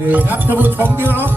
นี่ครับท่านผู้ชมที่เคารพ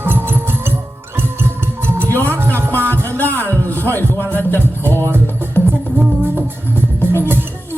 ย้อนกลับมาทางด้านสร้อยสุวรรณจันทรจันทรเป็นไงบ้าง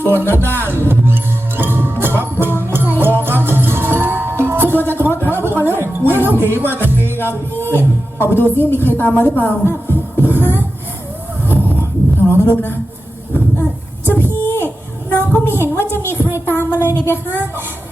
ส่วนทางด้านบัฟฟินทองครับช่วยตัวจันทร์ถอยออกไปก่อนเร็ววิ่เร็งวหนีมาทางนี้ครับออกไปดูซิมีใครตามมาหรือเปล่าฮะน้องๆนะลูกนะเอ่อเจ้าพี่น้องก็ไม่เห็นว่าจะมีใครตามมาเลยเนี่ยเบียค่ะ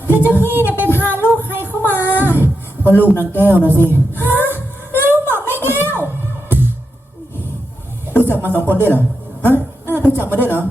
แล้วเจ้าพี่เนี่ยไปพาลูกใครเข้ามา ก็ลูกนางแก้วนะสิฮะแล้วลูกบอกแม่แก้ว รู้จักมาสองคนด้วยเหรอฮะรู้จักมาด้วยเหรอ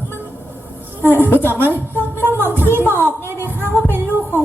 เออรู้จักไหมก็ก็หม่อมพี่บอกเนี่ยเบียค่ะว่าเป็นลูกของ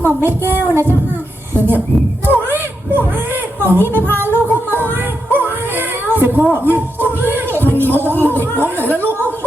หม่อมแม่แก้วนะเจ้าค่ะแล้วเนี่ยหม่อมพี่ไปพาลูกเข้ามาแล้วเสร็จพ่อเจ้าพี่ทางนี้เขาต้องเด็กน้องไหนแล้วลูก โอ้โห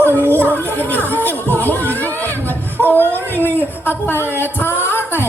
เนี่ยจะมีที่เก่งกว่าน้องหญิงลูกทำไมโอ้นี่นี่อะแต่ช้าแต่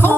เขา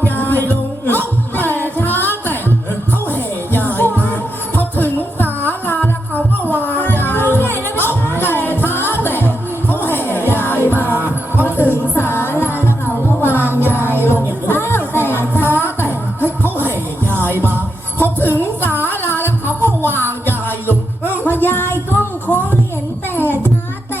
ถึงศาลาแล้วเขาก็วางยายลงเอ้าพอยายก้มโค้งเห็นแต่ช้าแต่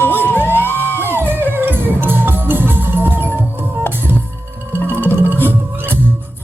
โอ้ย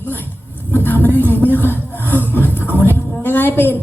เมื่อไรมันตามมาได้ไงไม่รู้ค่ะเอาแล้วยังไงปิ่น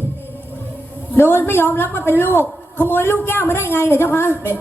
โดนไม่ยอมรับว่าเป็นลูก ขโมยลูกแก้วมาได้ไงเนี่ยเจ้าคะเนี่ย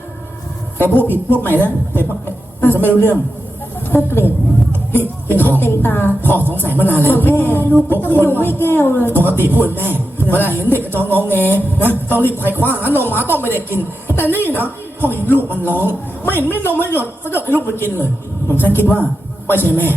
แกพูดผิดพูดใหม่นะแต่พ่อน่าจะไม่รู้เรื่องถ้าเกลียด เห็นทองเต็มตาพ่อสงสัยมานานแล้วแม่ลูกต้องอยู่ให้แก้วเลยปกติพูดแม่เวลาเห็นเด็กกระจองงองแงนะต้องรีบไขว่คว้าหานมหาต้มไม่ได้กิน แต่นี่นะพอเห็นลูกมันร้อง ไม่เห็นไม่นมไม่หยดสะดอกให้ลูกมันกินเลย ผมฉันคิดว่าไม่ใช่แม่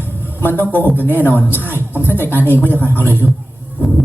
มันต้องโกหกกันแน่นอน ใช่ ผมฉันจัดการเองไม่ใช่ค่ะเอาเลยลูก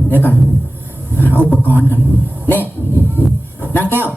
เดี๋ยวกันเอาอุปกรณ์กันแน่นางแก้ว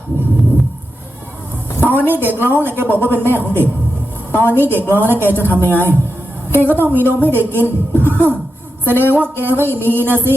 ตอนนี้เด็กร้องเนี่ยแกบอกว่าเป็นแม่ของเด็ก ตอนนี้เด็กร้องแล้วแกจะทำยังไง แกก็ต้องมีนมให้เด็กกิน แสดงว่าแกไม่มีนะสิ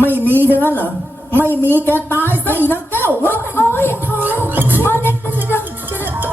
ไม่มีเท่านั้นเหรอ ไม่มีแกตายซะอีนางแก้วเว้ยโอ้ยทองโอ้ยเด็กเด็กเด็กเด็ก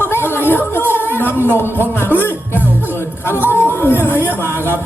แม่อะไรลูกลูกน้ำนมของนางแก้วเกิดคันมาครับ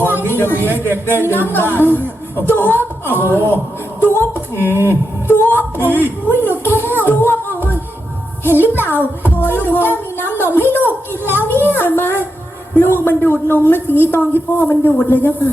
ก่อนที่จะมีให้เด็กได้ดื่มได้จ๊วบโอ้โหจ๊วบอืมจ๊วบโอ้ยหนูแก้วจ๊วบโอ้ยเห็นหรือเปล่าพอลูกแก้วมีน้ำนมให้ลูกกินแล้วเนี่ยมา ลูกมันดูดนมนึกถึงอีตอนที่พ่อมันดูดเลยเจ้าค่ะ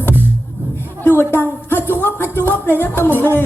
ดูดดังฮะจ๊วบฮะจ๊วบเลยเจ้าค่ะหมดเลย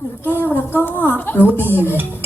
หนูแก้วแล้วก็รู้ดี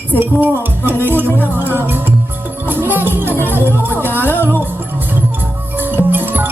เสียพ่อทำไงดีวะแม่กินอะไรโอ้ลูกปัญญาแล้วลูก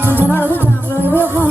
มันชนะเราทุกอย่างเลยเว้ยพ่อ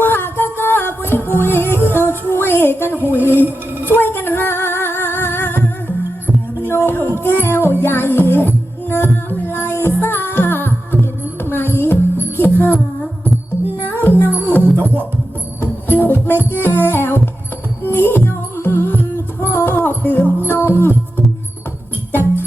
ว่าก็ก็ปุยปุยเอาช่วยกันหุย ช่วยกันหาน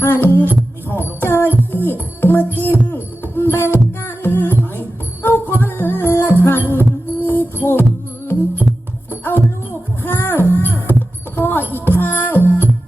จากทันไม่ชอบลูกเจอที่มากินแบ่งกัน ไปเอาคนละทันมีถมเอาลูกข้างพ่ออีกข้าง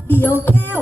เดี๋ยวแก้ว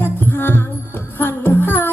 จะทางทันให้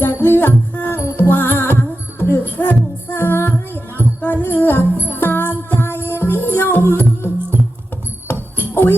จะเลือกข้างขวาหรือข้างซ้าย ก็เลือกตามใจนิยม อุ้ย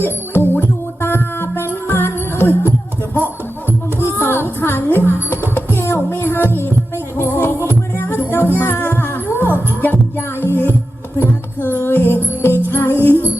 ระเจ้าย่ายังใหญ่พระเคยได้ใช้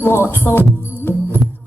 เหมาะสม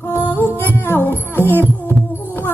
ของแก้วที่ผัว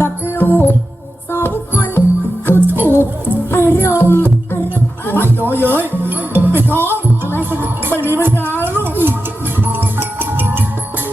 กับลูกสองคนคือถูกอารมณ์อารมณ์ไม่ย้อเย้ยไอ้ท้องอะไรกันไม่มีปัญญาแล้วลูก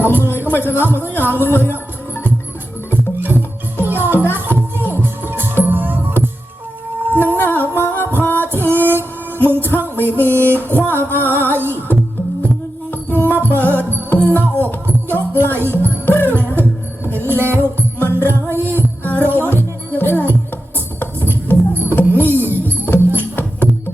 ทำอะไรก็ไม่ชนะมันสักอย่างหนึงเลยอะ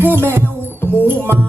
ให้แมวหมูหมา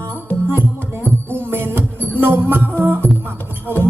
ให้มาหมดแล้ว กูเหม็นนมหมาหมักนม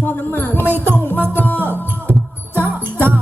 ชอบน้ำหมากไม่ต้องมาก็จ้าจ้า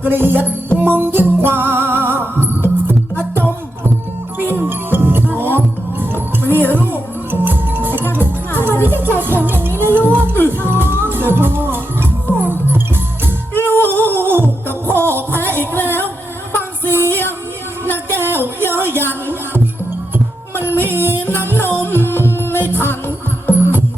เกลียดมึงยิ่งกว่า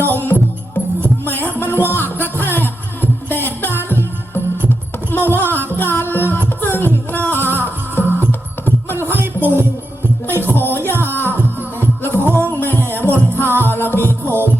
นมแม้มันว่ากระแทกแดกดัน มาว่ากันซึ่งหน้า มันให้ปู่ไปขอยา แล้วของแม่บนทาละมีคม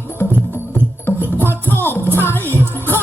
พอชอบใช้เค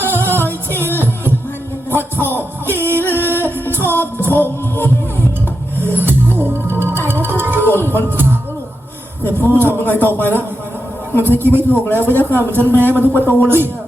ยชินพันกันพอชอบกินชอบชมตายแล้วทุกกที่ดคนทางแล้วลูกแต่พ่อทำยังไงต่อไปละ มันใช้คิดไม่ถูกแล้วพระยาค่ะมันฉันแพ้มันทุกประตูเลยอะ